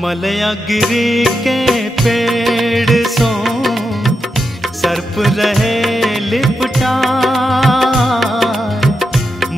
मलया गिरी के पेड़ सो, सर्प रहे लिपटा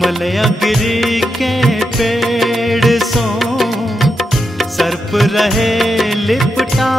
मलया गिरी के पेड़ सो, सर्प रहे लिपटा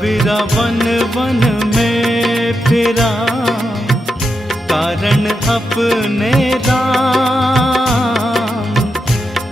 कबीरा वन वन में फिरा। कारण अपने राम।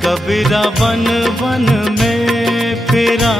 कबीरा वन वन में फिरा।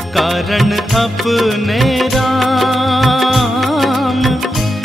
कारण अपने राम।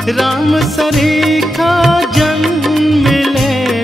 राम सरी का जन्म मिले।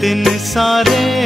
तिन सारे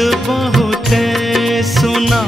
बहुते सुना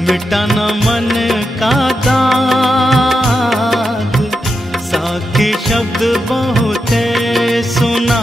मिटन मन का दाग। साखी शब्द बहुते सुना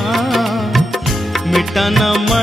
मिटन मन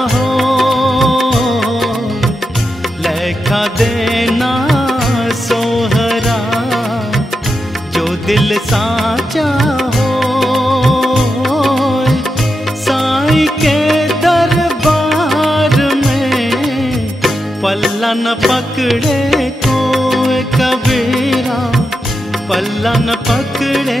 पल्ला न पकड़े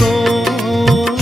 कोई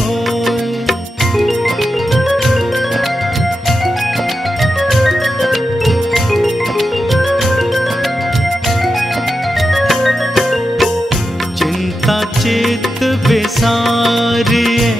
चिंता चित विसारिए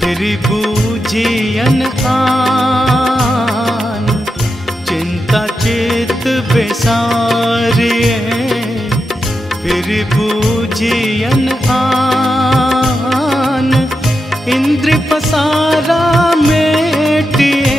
त्रिभुजियन आन। चिंता चित विसारिए फिर बूझियन आन इंद्र पसारा मेटिए।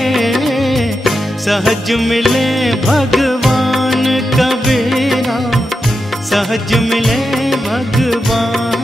सहज मिले भगवान कबीरा सहज मिले भगवान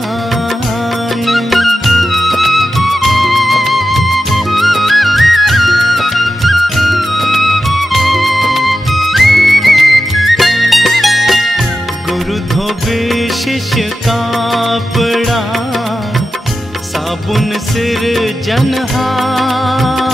जनहार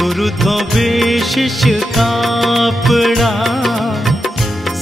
गुरु धोबे शिष्य कापड़ा,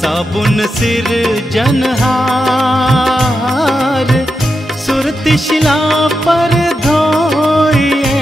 साबुन सिर जनहार, सुरति शिला पर धोइए,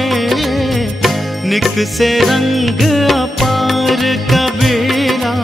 निक से रंग अपार कबीरा,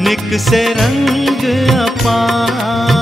निक से रंग अपार।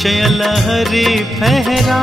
विषय लहरी फहरा।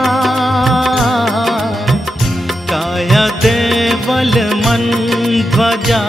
काया देवल मन ध्वजा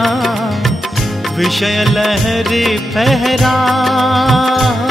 विषय लहरी फहराए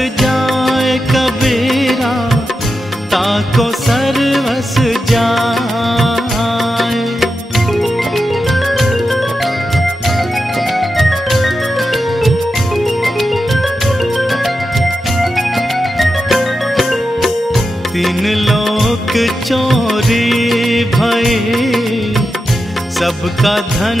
सबका धन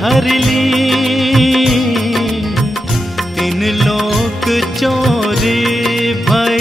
हर ली। तीन लोक चोरी भय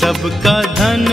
सबका धन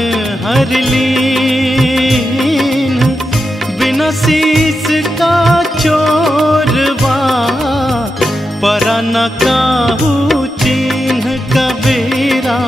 हर लीन बिना शीस का चोरवा परा न काहू चिन्ह कबीरा।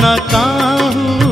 न काहू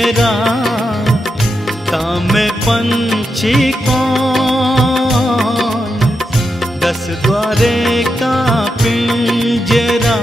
पिंजरा ताम पंछी कौन? दस द्वारे का पिंजरा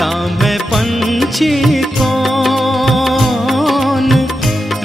ताम पंछी कौन?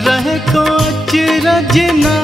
रहे कोच रजना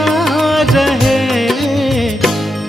रहे,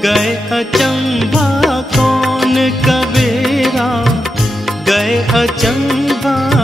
गए अचंभा कौन कबीरा? गए अचंभा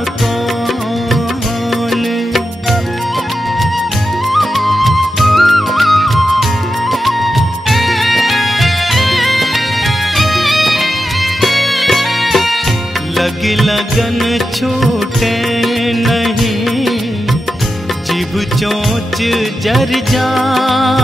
चोच जर जाए,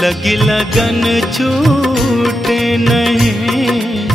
लगी लगन छूटे नहीं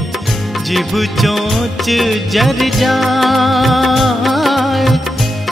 जीव चोच जर जाए।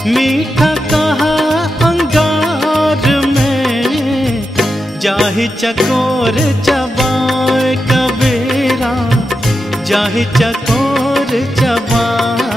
मीठा कहा अंगार में, जाहि चकोर चबाए कबेरा, जाहि चकोर चबाए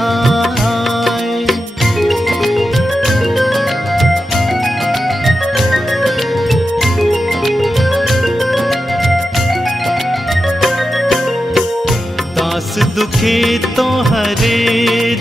दुखी तो हरे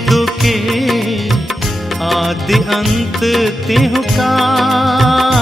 दुखी, आदि अंत तिहु काल।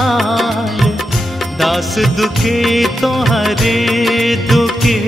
दास दुखी तो हरे दुखी,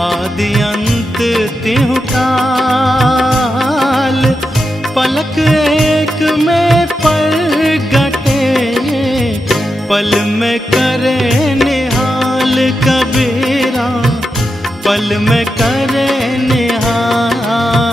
आदि अंत तिहु काल। पलक एक में पर गटे पल में करे निहाल कबीरा। पल में करे निहाल।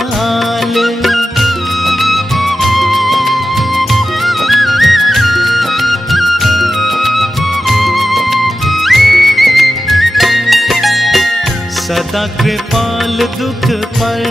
सदा कृपाल दुख पर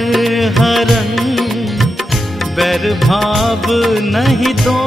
हरन बैर भाव नहीं दो।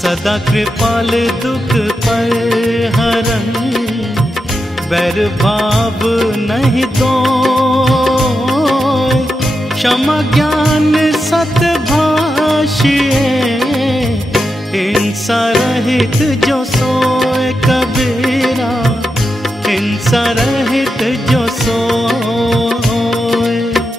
सदा कृपाल दुख पर हरन बैर भाव नहीं दो क्षमा ज्ञान सत भाषिए हिंसा रहित जो सोए कबीरा, हिंसा रहित जो सोए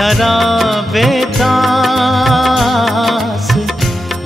धरा बेदास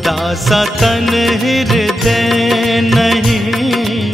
दासा तन हृदय नहीं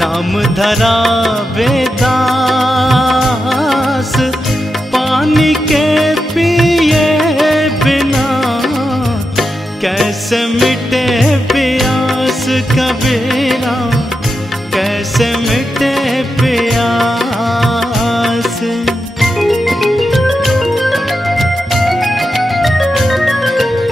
नाम धरा वेदास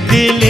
भेद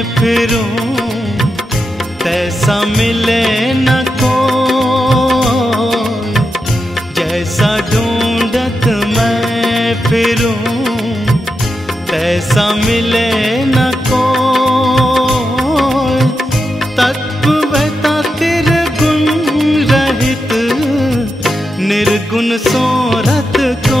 निर्गुण सोरत को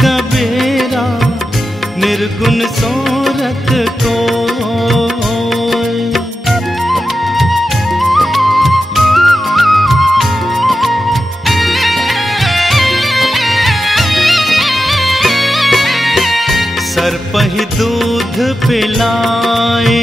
कबीरा। निर्गुण सोरत को सर्पहि दूध पिलाए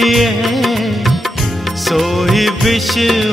सोही विष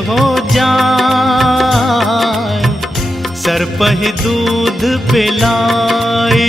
हो जाए सर्पहि दूध पिलाए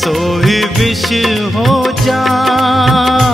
सोही विष हो जाए।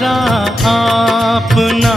रहा अपना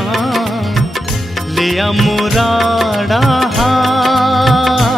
लिया मुराड़ा हाथ।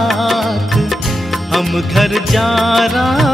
हम घर जा रहा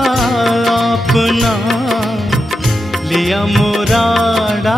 अपना लिया मुराड़ा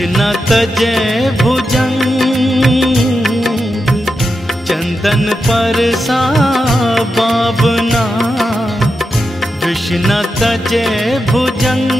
विष्ण तजे भुजंग, चंदन पर साबाबना विष्ण तजे भुजंग,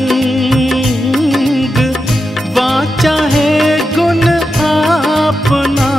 वाचा है गुण आपना।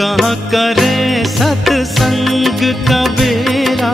कहाँ करे सत्संग कबीरा,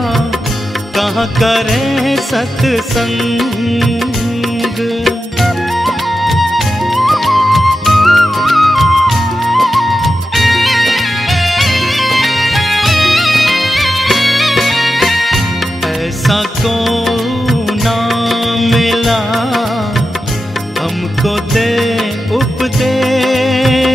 कहाँ करे सत्संग?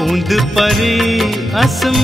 बूंद परी आसमान,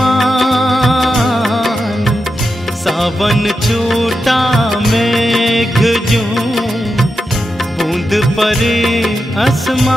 सावन छूटा मेघ जो। बूंद परी आसमान,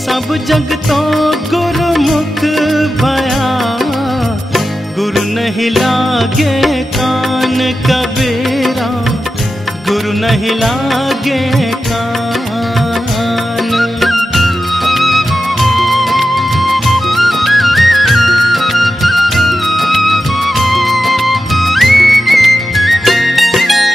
सब जग तो गुरुमुख भया। गुरु नहीं लागे कान कबेरा, गुरु नहीं लागे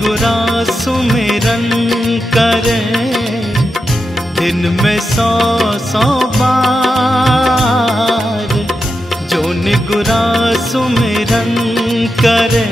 निगुरा सुमिरन करे। दिन में सौ सौ बार जो निगुरा सुमिरन करे।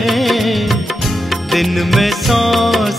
दिन में सौ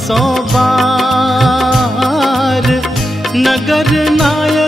सौ बार नगर नायका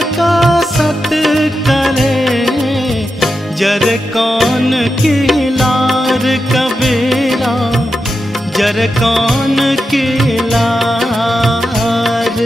जर कौन की लार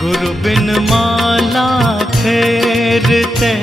गुरु बिन माला फेरते,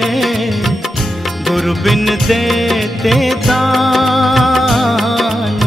गुरु बिन देते दान।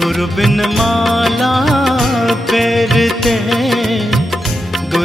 गुरु बिन माला फेरते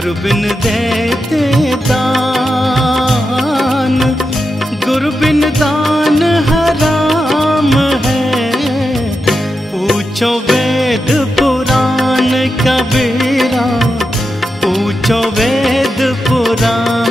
गुरु बिन देते दान। गुरबिन दान हराम है। पूछो वेद पुराण कबीरा। पूछो वेद पुराण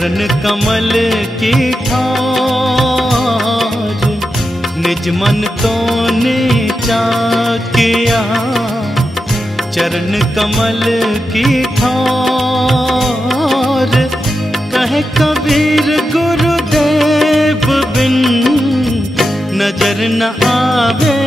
चरण कमल की ठार निज मन तो नीचा किया चरण कमल की ठार कहे कबीर गुरुदेव बिन, नज़र न आवे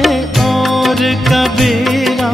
और कबीरा।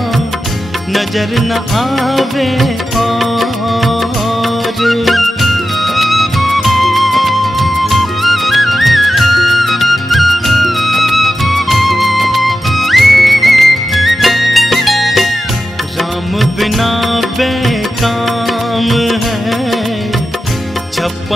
नज़र न आवे और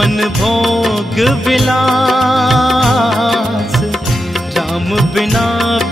छप्पन भोग विलास राम बिना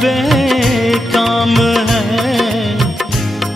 बेकाम है।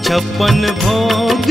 छप्पन भोग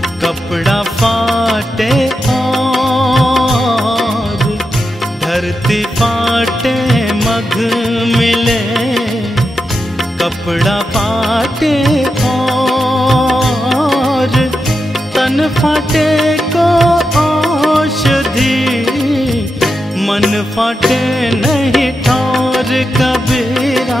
फाटे नहीं ठौर कबीरा।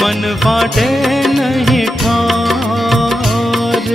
मन फाटे नहीं ठौर।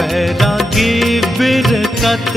बैरागी बिरकत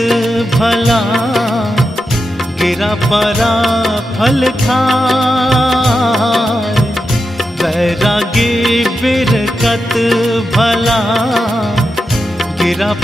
भला, गिरा परा फल खाए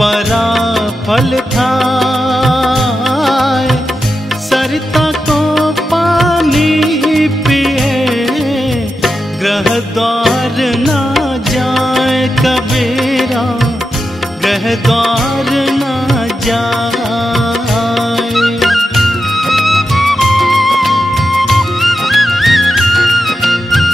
परा फल खाए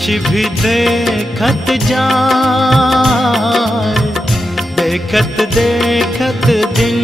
निश भी देखत जाए। देखत देखत दिन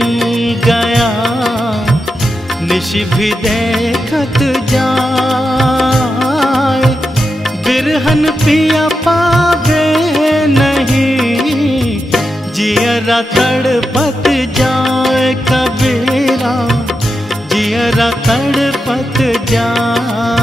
गया। निश भी देखत जाए। बिरहन पिया पावे नहीं। जियरा तड़पत जाए कबीरा। जिया जरा तड़पत जाए।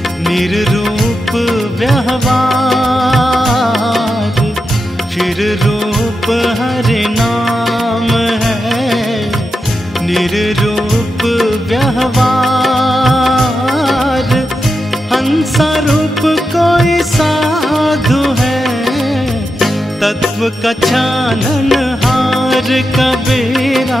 का चानन हार कबेरा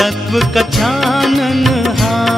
तत्व का चानन हार।